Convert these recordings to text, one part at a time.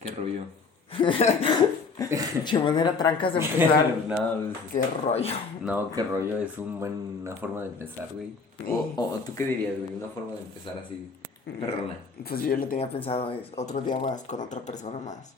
¿Qué rollo? Che manera trancas de empezar. no, pues, Qué rollo. no, qué rollo, es un buen, una forma de empezar, güey. O, o, tú qué dirías, güey, una forma de empezar así, perrona. Pues yo lo tenía pensado, es otro día más con otra persona más.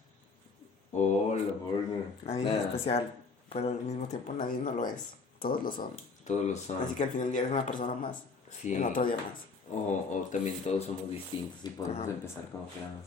Oh, la burger. Nadie es especial, pero al mismo tiempo nadie no lo es. Todos lo son. Todos los son. Así que al final del día eres una persona más. Sí. En otro día más. O, o también todos somos distintos y podemos Ajá. empezar como queramos.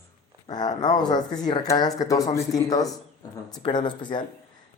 Ajá, no, o sea, es que si recargas que todos Pero, son pues, ¿qué distintos? Ajá. si pierdes lo especial.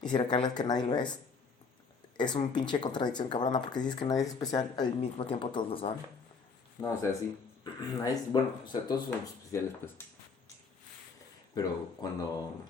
Y si recargas que nadie lo es, es un pinche contradicción cabrona, porque dices que nadie es especial, al mismo tiempo todos lo son. No, o sea, sí. Nadie es- bueno, o sea, todos somos especiales, pues. Pero cuando.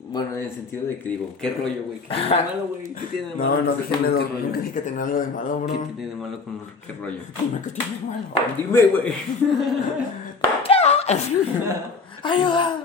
Bueno, en el sentido de que digo, ¿qué rollo, güey? ¿Qué tiene de malo, güey? ¿Qué tiene de malo? No, no ¿Qué dije rollo? nunca dije que tenía algo de malo, bro. ¿Qué tiene de malo con qué rollo? Dime qué tiene de malo. Dime, güey. ¡Ayuda!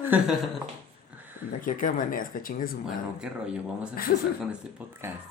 Aquí a que amanezca, chingue su mano. Bueno, ¿qué rollo? Vamos a empezar con este podcast.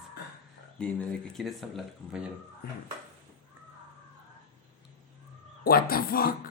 Dime, ¿de qué quieres hablar, compañero? What the fuck?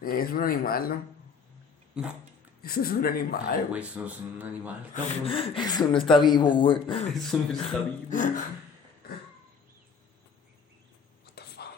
Es un animal, ¿no? Eso es un animal, güey. eso es un animal, cabrón. Eso no está vivo, güey. Eso no está vivo. the fuck?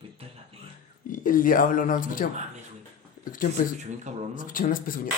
Vete a la verga. Y el diablo, no, escucha, No mames, güey. pezu- escuchó bien cabrón, ¿no? escucha unas pezuñas.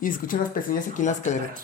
Y escucha unas pezuñas aquí en la escalera.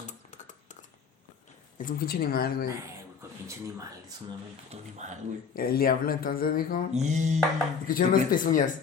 Es un pinche animal, güey. Ay, güey, con pinche animal, es un puto animal, güey. El diablo, entonces, dijo. Y... Escucha unas pezuñas.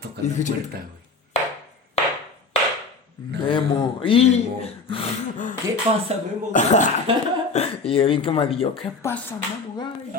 Toca la puerta, güey. Memo. Y, Memo. ¿Qué pasa, Memo? y yo bien quemadillo. ¿Qué pasa, Memo, güey?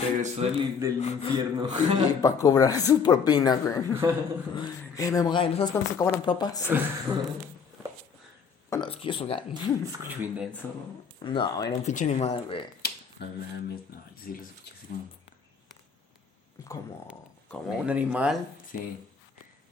Regresó del, del infierno. Y para cobrar su propina, güey. Eh, Memo Gay, ¿no sabes cuánto se cobran propas? bueno, es que yo soy gay. Escucho bien denso, ¿no? No, era un pinche animal, güey. No mames, no, yo sí lo escuché así como... Como, como un animal. Sí.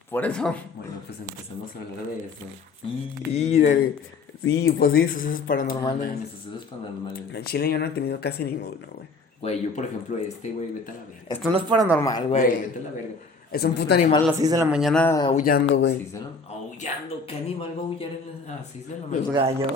Por eso. Bueno, pues empezamos a hablar de eso. Y... Y de. Sí, pues sí, sucesos paranormales. sucesos paranormales. En Chile yo no he tenido casi ninguno, güey. Güey, yo por ejemplo, este, güey, vete a la verga. Esto no es paranormal, Güey, vete a la verga. Es un puto animal a las 6 de la mañana aullando, güey. Aullando, ¿qué animal va a aullar en las seis de la Los mañana? gallos.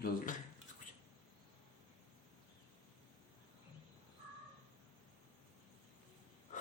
Los Escucha.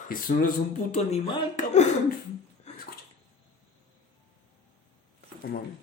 Eso no es un puto animal, cabrón. Escucha. No mames.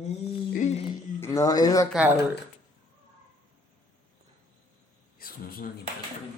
Y- No, es acá, güey. Eso no es un animal, cabrón.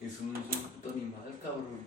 Eso no es un puto animal, cabrón.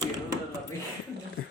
Cierra la verga.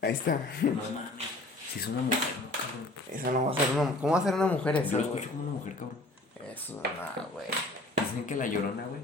Ahí está. No mames. Si es una mujer, no, cabrón. Eso no va a ser una. ¿Cómo va a ser una mujer Yo eso? lo güey? escucho como una mujer, cabrón. Eso, no, güey. Dicen que la llorona, güey.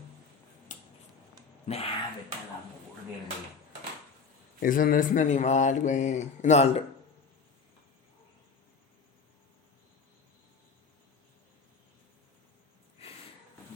Nah, vete a la burger, güey. Eso no es un animal, güey. No, al-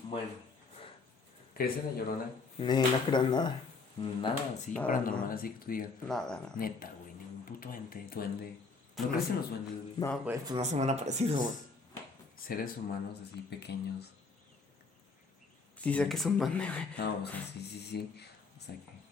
Bueno. ¿Crees en la llorona? ni, no creo en nada. Nada así, Nada, paranormal, así que tú digas. Nada, nada. Neta, güey, ningún puto ente, duende. ¿No crees en los duendes, güey? No, güey, pues no se me han aparecido, güey. Seres humanos así pequeños. Sí sé que es un duende, güey. No, o sea, sí, sí, sí. O sea que.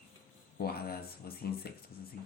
Guadas o así, insectos así.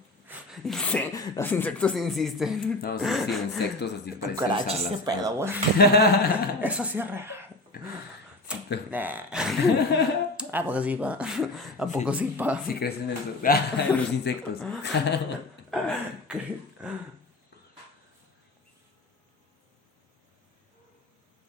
Sí, los insectos insisten. No, sea, sí, insectos así Cucarachas, ese pedo, güey. Eso sí es real. Nah. ¿A poco sí, pa? ¿A poco sí, pa? Sí crees en eso. los insectos.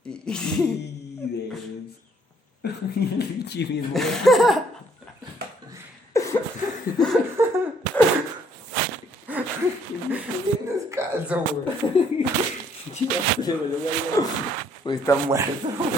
Y- y- Y de El pinche mismo. Bien descalzo, güey. Güey, está muerto, güey.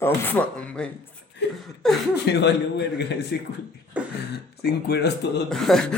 No mames. Me valió verga ese culo. Se encueras todo.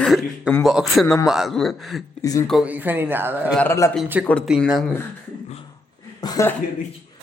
Un boxe nomás, güey. Y sin cobija ni nada. Agarra la pinche cortina, güey.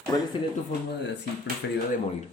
¿Cuál sería tu forma de así preferida de morir?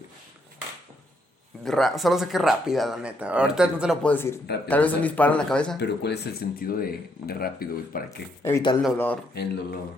Ra- solo sé que rápida, la neta. Ahorita no te lo puedo decir. Rápido, Tal vez un disparo en la cabeza. Pero ¿cuál es el sentido de, de rápido, güey? ¿Para qué? Evitar el dolor. El dolor.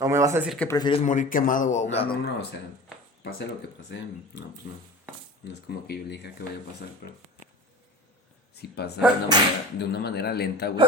O me vas a decir que prefieres morir quemado o No, ahogado. no, no, o sea, pase lo que pase, no, pues no. No es como que yo elija que vaya a pasar, pero si pasa de una manera, de una manera lenta, güey,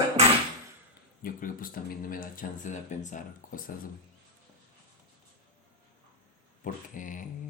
yo creo que pues también me da chance de pensar cosas, güey. Porque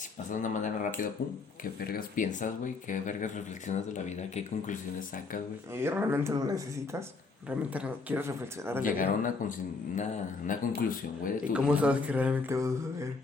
si pasa de una manera rápida, pum, ¿qué vergas piensas, güey? ¿Qué vergas reflexionas de la vida? ¿Qué conclusiones sacas, güey? ¿Y realmente lo necesitas? ¿Realmente re- quieres reflexionar la Llegar a una, una, una conclusión, güey, de ¿Y cómo vida. sabes que realmente vas a saber?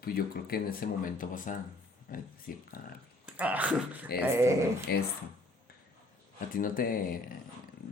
Pues yo creo que en ese momento vas a, a decir, ah, esto, Eh. ¿no? esto. A ti no te,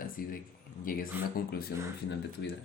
así de que llegues a una conclusión al final de tu vida.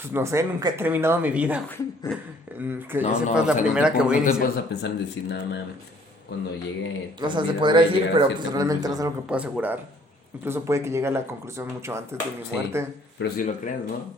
Pues no sé, nunca he terminado mi vida, güey. Que yo sepa, o es la sea, primera no te, que voy a no te iniciar. a pensar en decir nada más. Cuando llegue. O sea, se podría decir, pero pues realmente no es algo que puedo asegurar. Incluso puede que llegue a la conclusión mucho antes de mi Sí, muerte. Pero si lo crees, ¿no?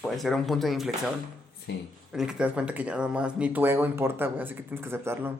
Puede ser un punto de inflexión Sí. en el que te das cuenta que ya nada más ni tu ego importa, güey, así que tienes que aceptarlo.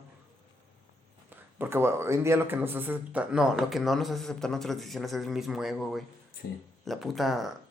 Porque güey, hoy en día lo que nos hace aceptar, no, lo que no nos hace aceptar nuestras decisiones es el mismo ego, güey. Sí. La puta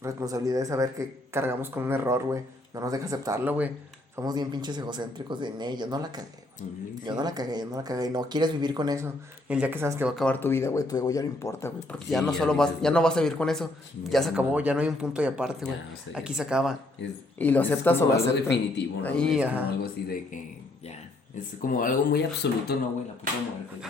responsabilidad de saber que cargamos con un error, güey. No nos deja aceptarlo, güey. Somos bien pinches egocéntricos de, nee, yo no la cagué, güey. Yo no la cagué, yo no la cagué. Y no quieres vivir con eso. Y el día que sabes que va a acabar tu vida, güey, tu ego ya no importa, güey. Porque ya no ya solo vas, ya no vas a vivir con eso. Ya se no, acabó, no. ya no hay un punto y aparte, güey. O sea, Aquí se acaba. Es- Y lo es aceptas o como lo algo aceptas. definitivo, ¿no? Ahí, güey? es ajá. como algo así de que ya. Es como algo muy absoluto, ¿no, güey? La puta muerte.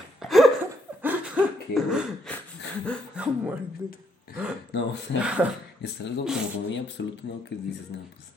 ¿Qué, güey? Muerte. No, o sea, es algo como muy absoluto, ¿no? Que dices, no, pues.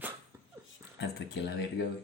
Hasta aquí a la verga, güey.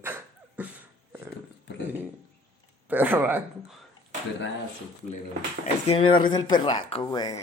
Perraco. Perrazo, culero. Es que me da risa el perraco, güey.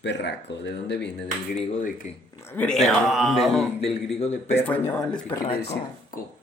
Perraco, ¿de dónde viene? ¿Del griego de qué? Griego. Del, del griego de perro. Español, es ¿Qué quiere perraco. decir? Co.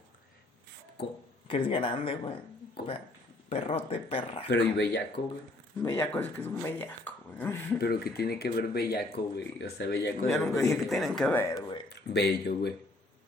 Co. Que eres grande, güey. Pe- Perrote, perraco. Pero y bellaco, güey. Bellaco es que es un bellaco, güey. Pero que tiene que ver bellaco, güey. O sea, bellaco. Yo nunca dije que tienen que ver, güey. Bello, güey.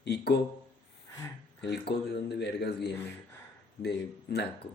¿Y co? ¿El co de dónde vergas viene? De naco.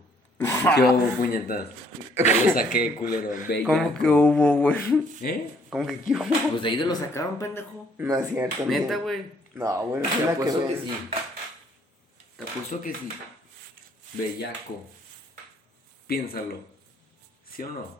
¿Qué hubo, puñetas? Ya lo saqué, culero. Bello. ¿Cómo que hubo, güey? ¿Eh? ¿Cómo que qué hubo? Pues de ahí te lo sacaron, pendejo. No es cierto, Neta, güey. No, güey, no Te que apuesto ver. que sí. Te apuesto que sí. Bellaco. Piénsalo. ¿Sí o no?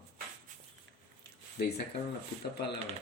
De ahí sacaron la puta palabra.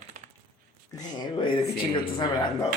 Eh, güey, ¿de qué Sí, chingo estás hablando?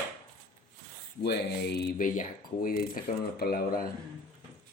Güey, bellaco, güey. De ahí sacaron la palabra.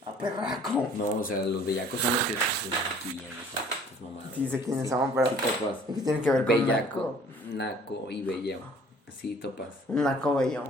A perraco. No, o sea, los bellacos son los que se maquillan, estas mamadas. Sí sé quiénes Sí, son, pero- sí topas. ¿Qué tiene que ver con Bellaco, naco y bello. Sí, topas. Naco bello.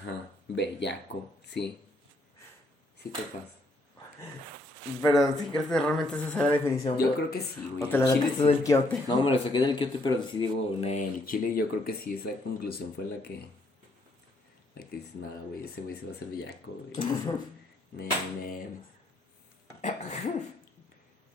Ajá. Bellaco, sí. Sí topas. Pero si crees que realmente esa es la definición, Yo güey? creo que sí, güey. O te la sacaste sí. del quiote. No, me lo saqué del Kioto, pero sí digo, en el Chile yo creo que sí, esa conclusión fue la que... La que dice, nada, güey, ese güey se va a hacer bellaco, güey. Ne, ne.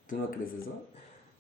¿Tú no crees eso?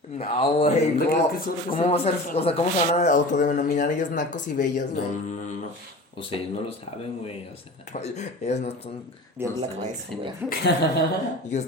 No, güey. ¿Dónde ¿Cómo, crees que son ¿cómo, va a ser, o sea, ¿Cómo se van a autodenominar ellos nacos y bellos, No, güey? no, no, no. O sea, ellos no lo saben, güey, o sea... Ellos no están viendo no la cabeza, güey. Ellos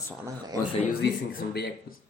razonan, güey. O sea, ellos dicen que son bellacos,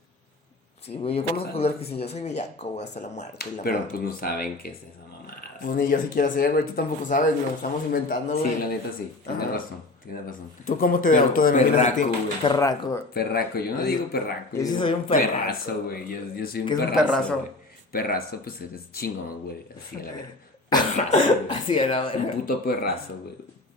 Sí, güey, yo conozco culeros que dicen, yo soy bellaco, güey, hasta la muerte. La pero muerte. pues no saben qué es esa mamada. Pues ni yo si quiero ser, güey, tú tampoco sabes, lo estamos inventando, güey. Sí, la neta sí, tiene Ajá. razón, tiene razón. ¿Tú cómo te autodenominas a ti? güey. Perraco. Perraco, yo no digo perraco. Yo sí soy un perraco. Perrazo, güey. Yo, yo soy un ¿Qué es un perrazo. perrazo? güey. Perrazo, pues eres chingón, güey. Así a la verga. Perrazo, güey. Así era, Un güey. puto perrazo, güey.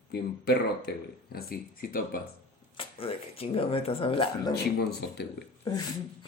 Bien perrote, güey. Así, si topas. ¿De qué chingo me estás hablando, Un chingonzote, güey.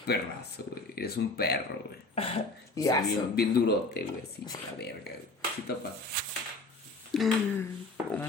Perrazo, güey. Eres un perro, güey. O Y sea, aso. bien, bien durote, güey. Así, la verga, güey. Si topas.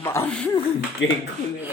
Mam. ¿Qué culero?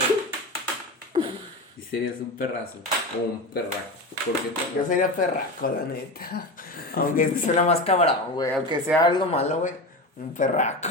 Y serías un perrazo o un perraco. ¿Por qué Yo perrazo? sería perraco, la neta. Aunque suena más cabrón, güey. Aunque sea algo malo, güey. Un perraco.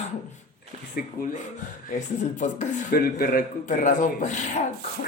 Ese culero. Ese es el podcast. Pero el perraco. Perrazo, perraco.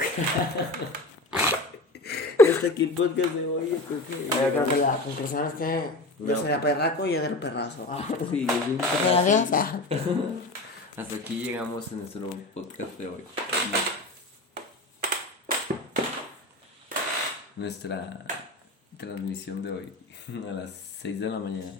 Hasta aquí el podcast de hoy, yo creo que. Yo creo que la conclusión es que yo No. sería perraco y yo era perrazo. Sí, yo soy un perrazo. adiós. Hasta aquí llegamos en nuestro podcast de hoy. nuestra transmisión de hoy a las 6 de la mañana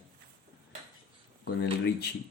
con el Richie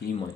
y Moy.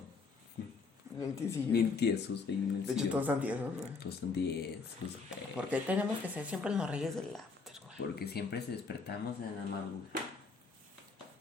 Bien tiesillo. Bien tiesos ahí en el De hecho, todos están tiesos, güey. Todos están tiesos, güey. ¿Por qué tenemos que ser siempre los reyes del after, güey? Porque siempre se despertamos en la madrugada.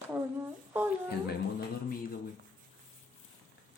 Hola, hola. El Memo no ha dormido, güey.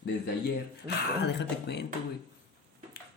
Desde ayer. Ah, déjate cuento, güey.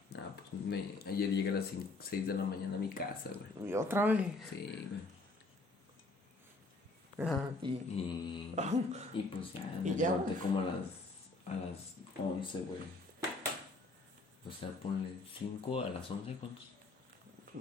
No, pues me, ayer llegué a las 6 de la mañana a mi casa, güey. Y otra vez. Sí, güey. Ajá, y... Y, y pues ya me Y ya, levanté como a las, a las 11, güey. O sea, ponle 5 a las 11, ¿cuántos?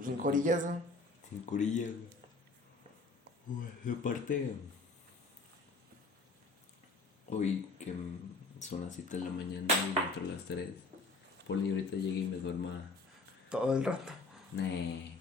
Cinco orillas, ¿no? Cinco orillas, güey. Y aparte, hoy que son las 7 de la mañana y entro a las 3, Poli ahorita llegué y me duermo a... Todo el rato. Nee,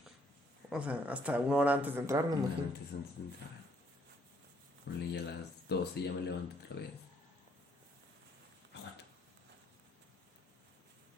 O sea, hasta una hora antes de entrar, me no, imagino. antes, antes de entrar. Ponle ya a las 12 ya me levanto otra vez.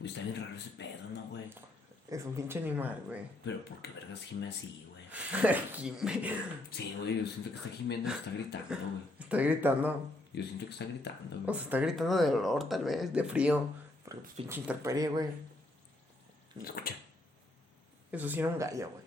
Uy, está bien raro ese pedo, ¿no, güey? Es un pinche animal, güey. Pero ¿por qué vergas gime así, güey? Jime. Sí, güey, yo siento que está gimiendo y está gritando, güey. Está gritando. Yo siento que está gritando, O güey. sea, está gritando de dolor, tal vez, de frío. Porque pues pinche interperie, güey. Escucha. Eso sí era un gallo, güey.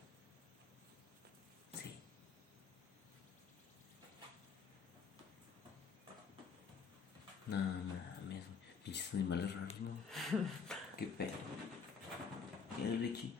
Sí. No mames, pinches animales raros, ¿no? Qué pedo. ¿Qué el Richie?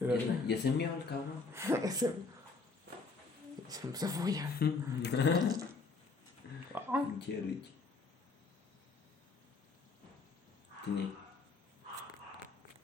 Ya, Era- la- ya se el cabrón. Ese. Se empezó a follar. Pinche Richie. Tiene.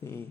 Y.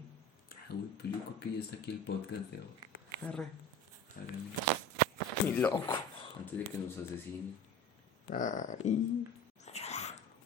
Ah, güey, pues yo creo que ya está aquí el podcast de hoy. Arre. Y loco. Antes de que nos asesinen. Ay.